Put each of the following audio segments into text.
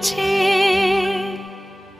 কাছে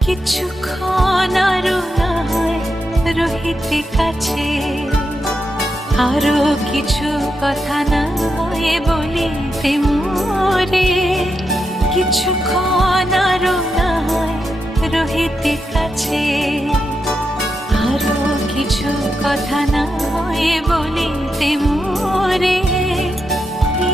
কিছুক্ষণ আরও না রহিতে কাছে। আরও কিছু কথা না হয় বলিতে মোরে। কিছুক্ষণ আরও না হয় রহিতে কাছে।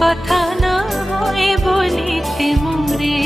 কথা না হয় বলিতে মরে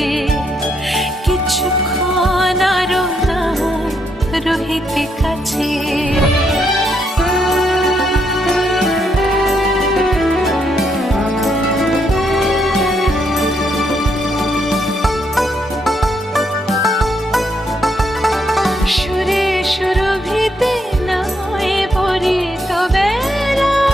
কিছুক্ষণ আরও না রহিতে কাছে।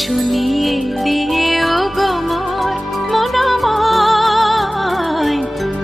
কিছু নিয়ে দিয়ে ও গমর মনময়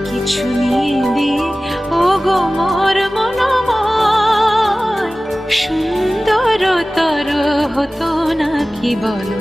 কিছু নিয়ে দিয়ে ও গমর মনময় সুন্দরতর হতো না কি বলো?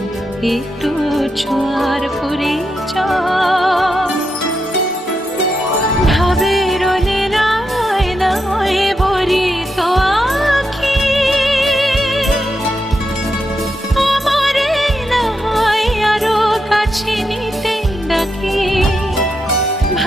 একটু ছোঁয়ার পরিচয়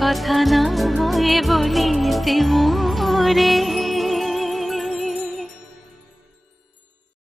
কথা না হয় বলিতে মন